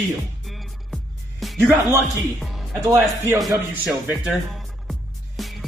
You got lucky at the last POW show, Victor.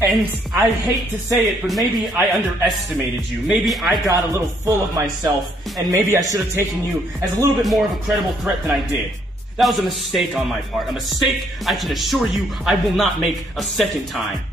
And I hate to say it, but maybe I underestimated you. Maybe I got a little full of myself, and maybe I should have taken you as a little bit more of a credible threat than I did. That was a mistake on my part. A mistake I can assure you I will not make a second time.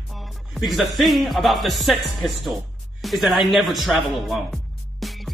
Because the thing about the Sex Pistol is that I never travel alone.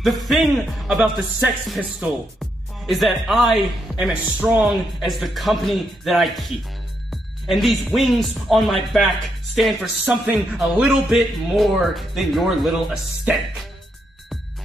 The thing about the Sex Pistol is that I am as strong as the company that I keep. And these wings on my back stand for something a little bit more than your little aesthetic.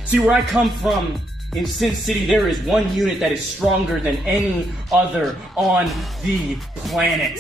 See, where I come from in Sin City, there is one unit that is stronger than any other on the planet.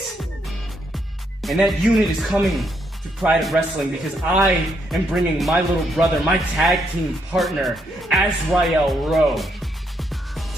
And that unit is coming to Pride of Wrestling because I am bringing my little brother, my tag team partner, Azrael Rowe.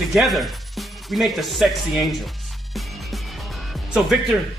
Together, we make the Sexy Angels. So, Victor,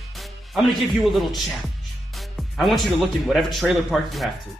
I'm gonna give you a little challenge. I want you to look in whatever trailer park you have to.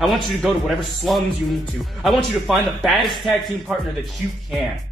I want you to go to whatever slums you need to. I want you to find the baddest tag team partner that you can.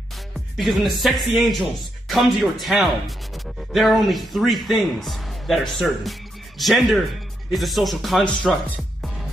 Because when the Sexy Angels come to your town, there are only three things that are certain gender is a social construct,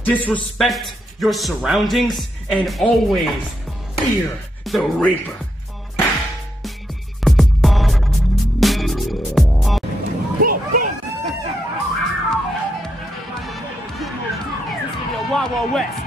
disrespect your surroundings, and always fear the Reaper. West.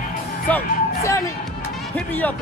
So, Sammy, hit me up.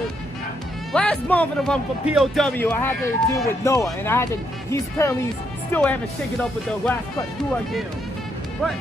Last month in the for POW, I had to deal with Noah, and I had to, he's apparently still haven't shaken up with the last cut screw I gave him. But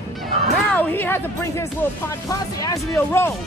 now he had to bring his little pot posse Azrael Rowe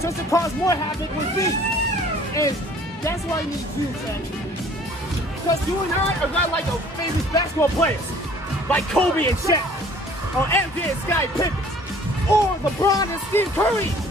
just to cause more havoc with me. And that's why I need you, Sammy. Because you and I are not like the famous basketball players, like Kobe and Shaq, or MJ and Sky Pippen or LeBron and Steve Curry.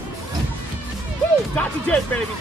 Woo, Dr. J, baby.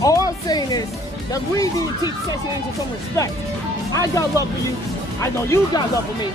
All I'm saying is that we need to teach Sexy Angel some respect. I got love for you. I know you got love for me.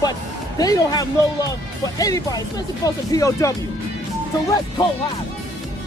But they don't have no love for anybody, especially folks at POW. So let's collab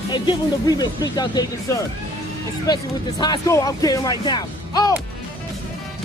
and give them the remix beat that they deserve. Especially with this high score I'm getting right now. Oh!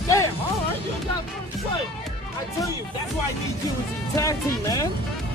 Damn, all right, you got first play. I tell you, that's why I need you as a tag team, man.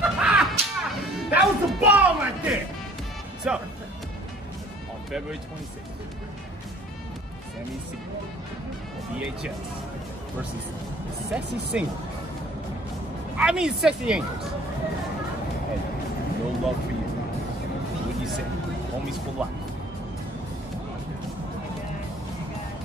that was the ball right there. So, on February 26th, Sammy C, VHS versus Sexy Single. I mean, Sexy Angels. And no love for you. What do you say? Homies for life.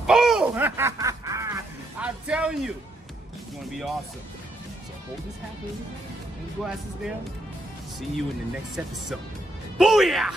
Oh! I'm telling you, it's gonna be awesome. So hold this happy and glasses down. See you in the next episode. Booyah!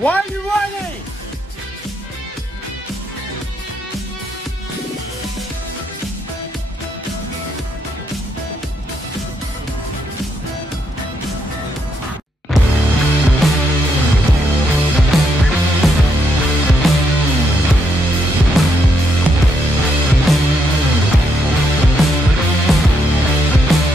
Why are you running?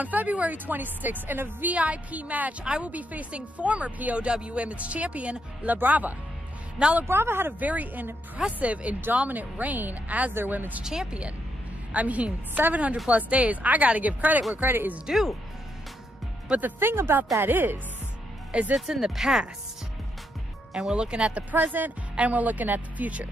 On February 26th, in a VIP match, I will be facing former POW Women's Champion, La Brava. Now, La Brava had a very impressive and dominant reign as their women's champion. I mean, 700 plus days, I gotta give credit where credit is due. But the thing about that is, is it's in the past. And we're looking at the present and we're looking at the future.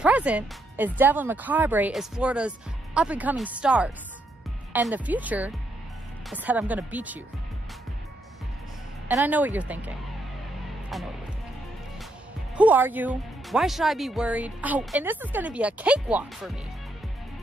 Present is Devlin McCarberry is Florida's up and coming stars. And the future is that I'm gonna beat you. And I know what you're thinking. I know what you're thinking. Who are you? Why should I be worried? Oh, and this is gonna be a cakewalk for me.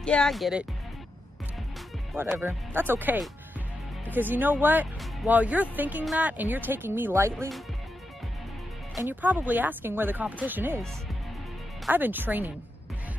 Yeah, I get it. Whatever. That's okay. Because you know what? While you're thinking that and you're taking me lightly, and you're probably asking where the competition is, I've been training.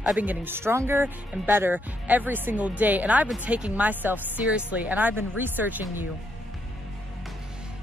I've been getting stronger and better every single day, and I've been taking myself seriously, and I've been researching you.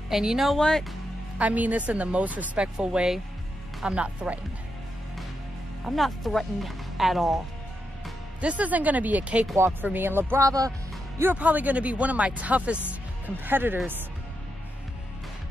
And you know what? I mean this in the most respectful way. I'm not threatened. I'm not threatened at all. This isn't gonna be a cakewalk for me, and La Brava, you're probably going to be one of my toughest competitors.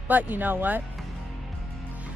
But you know what?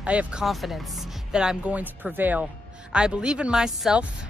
I have confidence that I'm going to prevail. I believe in myself,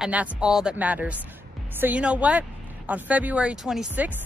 and that's all that matters. So you know what? On February 26th,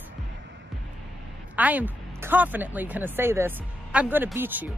I am confidently going to say this. I'm going to beat you.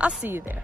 I'll see you there.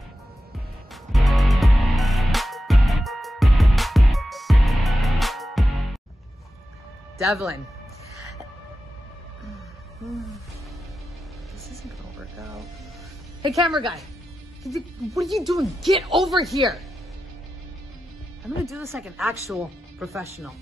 Devlin. This isn't gonna work out. Hey, camera guy. What are you doing? Get over here. I'm gonna do this like an actual professional.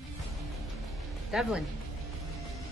Devlin,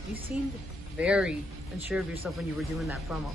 you seemed very unsure of yourself when you were doing that promo.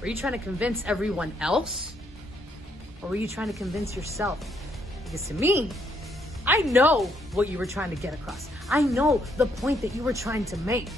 Were you trying to convince everyone else? Or were you trying to convince yourself? Because to me, I know what you were trying to get across. I know the point that you were trying to make.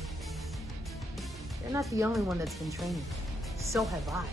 You're not the only one that's been training. So have I.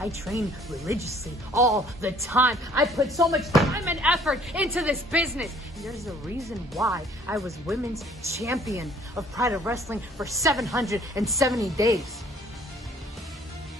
I train religiously all the time. I put so much time and effort into this business. And there's a reason why I was women's champion of Pride of Wrestling for 770 days.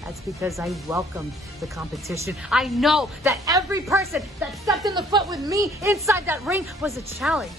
That's because I welcomed the competition. I know that every person that stepped in the foot with me inside that ring was a challenge.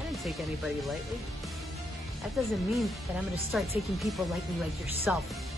I didn't take anybody lightly. That doesn't mean that I'm going to start taking people lightly like yourself.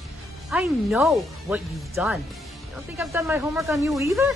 I know what you've done. You don't think I've done my homework on you either?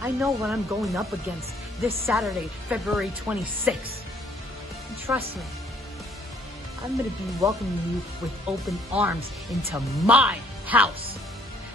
I know what I'm going up against this Saturday, February 26th. And trust me, I'm going to be welcoming you with open arms into my house.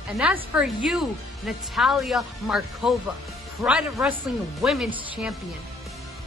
And as for you, Natalia Markova, Pride of Wrestling Women's Champion,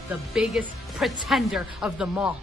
the biggest pretender of them all,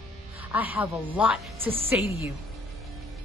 I have a lot to say to you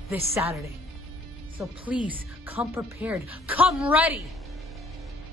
this Saturday. So please come prepared, come ready,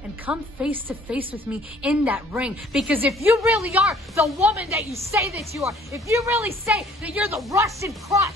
and come face to face with me in that ring. Because if you really are the woman that you say that you are, if you really say that you're the Russian crotch,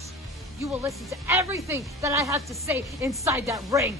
you will listen to everything that I have to say inside that ring.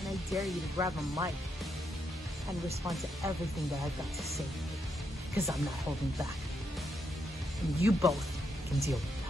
And I dare you to grab a mic and respond to everything that I've got to say because I'm not holding back. And you both can deal with that.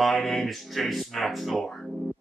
My name is Jace Maxor.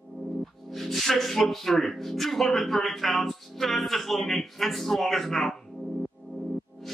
Six foot three, 230 pounds, fastest looking, and strong as a mountain.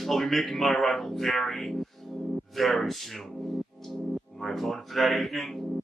I'll be making my arrival very, very soon. My opponent for that evening,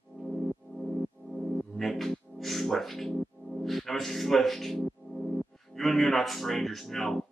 Nick Swift. Now, Mr. Swift, you and me are not strangers now.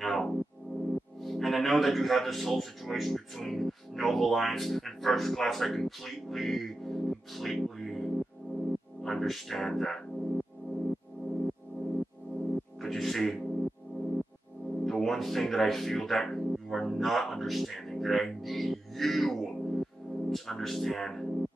No. And I know that you have this whole situation between Nova Alliance and First Class. I completely, completely understand that. But you see, the one thing that I feel that you are not understanding, that I need you to understand,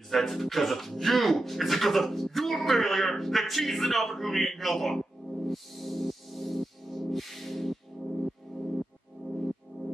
is that it's because of you, it's because of your failure that she's an opportunity at Nova.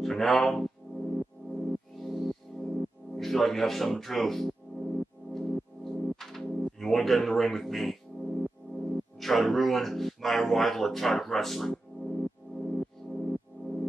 So now, you feel like you have some truth. To get in the ring with me. Try to ruin my arrival at Pride of Wrestling.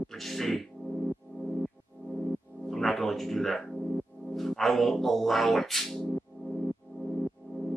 But you see, I'm not going to let you do that. I won't allow it.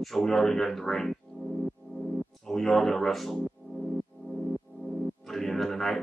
So we are going to get in the ring. And we are going to wrestle. But at the end of the night,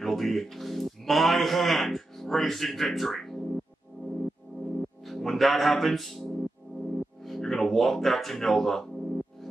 it'll be my hand raising victory. When that happens, gonna walk back to Nova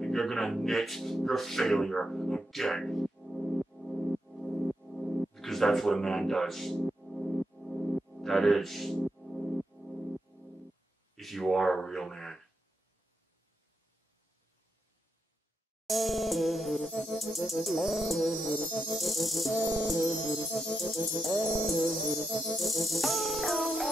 and you're gonna admit your failure again. Because that's what a man does. That is, if you are a real man. You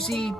see,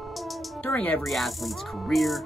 during every athlete's career,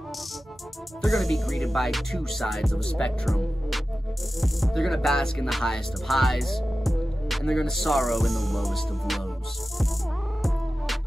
they're going to be greeted by two sides of a spectrum. They're going to bask in the highest of highs, and they're going to sorrow in the lowest of lows.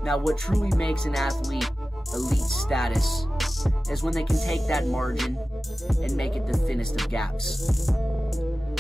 Now, what truly makes an athlete elite status is when they can take that margin and make it the thinnest of gaps.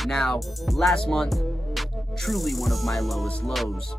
Now, last month, truly one of my lowest lows,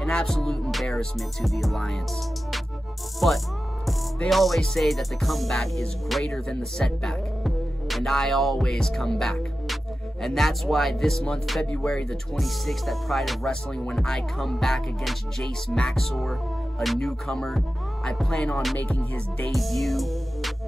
an absolute embarrassment to the Alliance. But they always say that the comeback is greater than the setback, and I always come back. And that's why this month, February the 26th at Pride of Wrestling, when I come back against Jace Maxor, a newcomer, I plan on making his debut,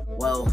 well,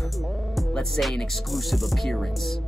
let's say an exclusive appearance.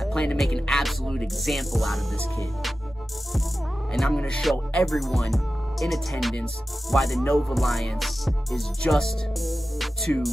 I plan to make an absolute example out of this kid. And I'm to show everyone in attendance why the Nova Alliance is just too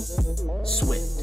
swift.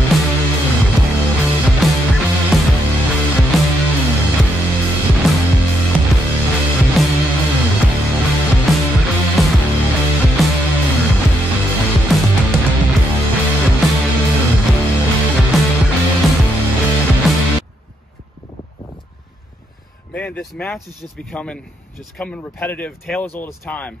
This match is just becoming, just coming repetitive, tale as old as time.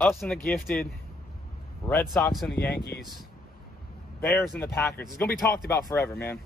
Us and the Gifted, Red Sox and the Yankees, Bears and the Packers. It's going to be talked about forever, man.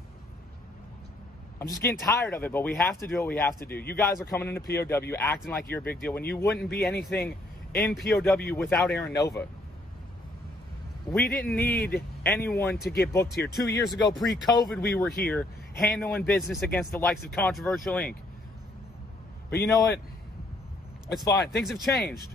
I'm just getting tired of it, but we have to do what we have to do. You guys are coming into POW acting like you're a big deal when you wouldn't be anything in POW without Aaron Nova. We didn't need anyone to get booked here. Two years ago, pre COVID, we were here handling business against the likes of Controversial Inc. But you know what? It's fine. Things have changed.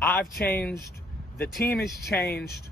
I've changed. The team has changed.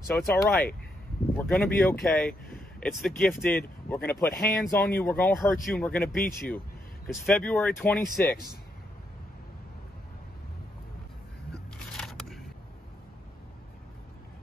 So it's all right. We're going to be okay. It's the gifted. We're going to put hands on you. We're going to hurt you and we're going to beat you. Because February 26th,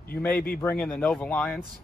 you may be bringing the Nova Alliance,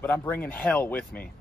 but I'm bringing hell with me.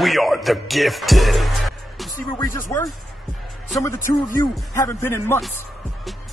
We are the gifted. You see where we just were? Some of the two of you haven't been in months.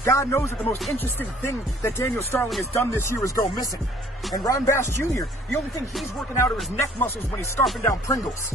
God knows that the most interesting thing that Daniel Starling has done this year is go missing. And Ron Bass Jr., the only thing he's working out are his neck muscles when he's scarfing down Pringles.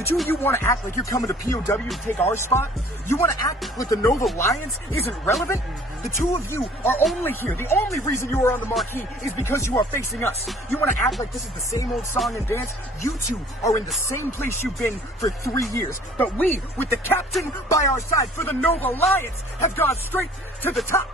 The two of you want to act like you're coming to POW to take our spot? You want to act like the Nova Alliance isn't relevant? The two of you are only here. The only reason you are on the marquee is because you are facing us. You want to act like this is the same old song and dance? You two are in the same place you've been for three years. But we, with the captain by our side for the Nova Alliance, have gone straight to the top.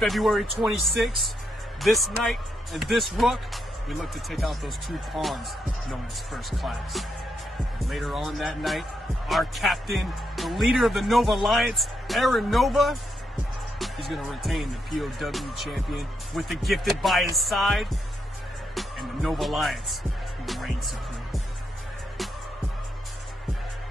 February 26th, this night and this rook, we look to take out those two pawns known as first class. Later on that night, our captain, the leader of the Nova Alliance, Aaron Nova, he's going to retain the POW champion with the gifted by his side and the Nova Alliance will reign supreme.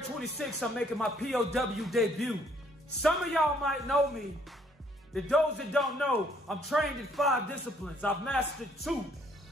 February 26th, I'm making my POW debut. Some of y'all might know me. The those that don't know, I'm trained in five disciplines. I've mastered two.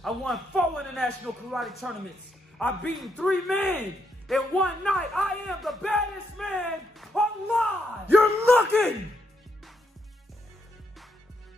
I won four international karate tournaments. I've beaten three men in one night. I am the baddest man alive. You're looking!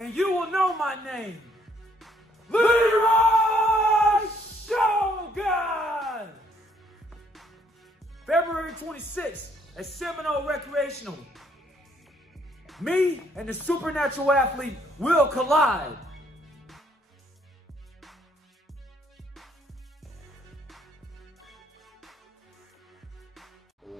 And you will know my name. Leroy February 26th at Seminole Recreational. Me and the supernatural athlete will collide.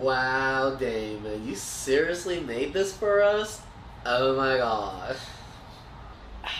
Wow, Damon, you seriously made this for us? Oh my gosh.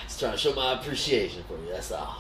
Just trying to show my appreciation for you, that's all.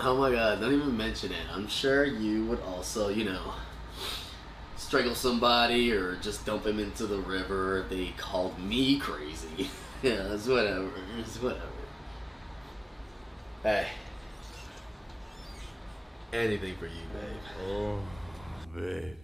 Oh my god, don't even mention it. I'm sure you would also, you know, strangle somebody or just dump him into the river. They called me crazy. yeah, it's whatever. It's whatever. Hey. Anything for you, babe. Oh, baby.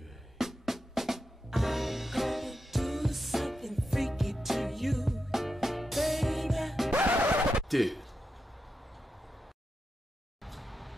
Dude.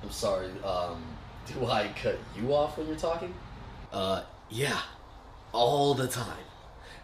I'm sorry, um, do I cut you off when you're talking? Uh, yeah. All the time.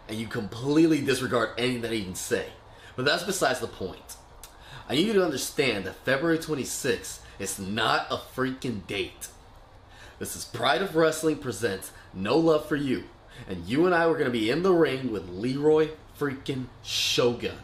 And you completely disregard anything that I even say. But that's besides the point. I need you to understand that February 26th is not a freaking date. This is Pride of Wrestling presents No Love for You. And you and I were going to be in the ring with Leroy freaking Shogun.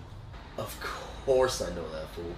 Of course I know that, fool.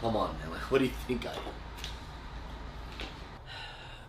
Come on, man. Like, what do you think I am?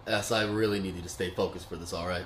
Yes, I really need you to stay focused for this, alright?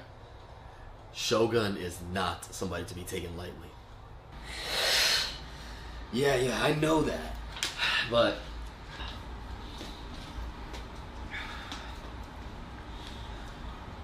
Shogun is not somebody to be taken lightly. Yeah, yeah, I know that. But.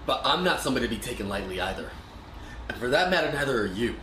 But I'm not somebody to be taken lightly either. And for that matter, neither are you.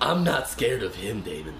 I'm not scared of him, Damon.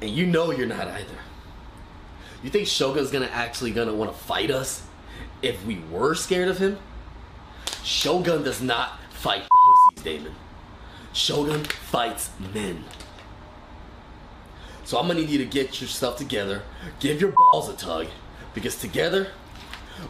And you know you're not either. You think Shogun's gonna actually gonna wanna fight us if we were scared of him? Shogun does not fight pussies, Damon. Shogun fights men. So I'm gonna need you to get your stuff together, give your balls a tug, because together,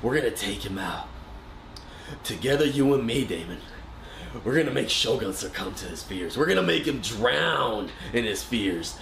we're gonna take him out. Together, you and me, Damon. We're gonna make Shogun succumb to his fears. We're gonna make him drown in his fears.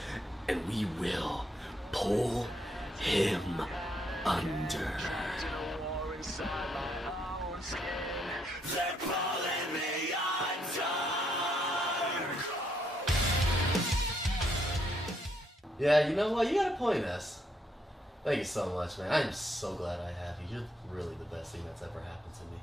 And we will pull him under. Yeah, you know what? You got a point, S. Thank you so much, man. I'm so glad I have you. You're really the best thing that's ever happened to me.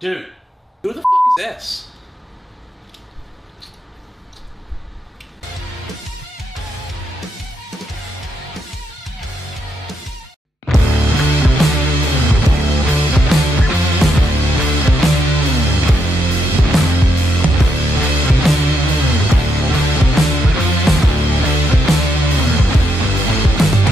Dude, who the f is S?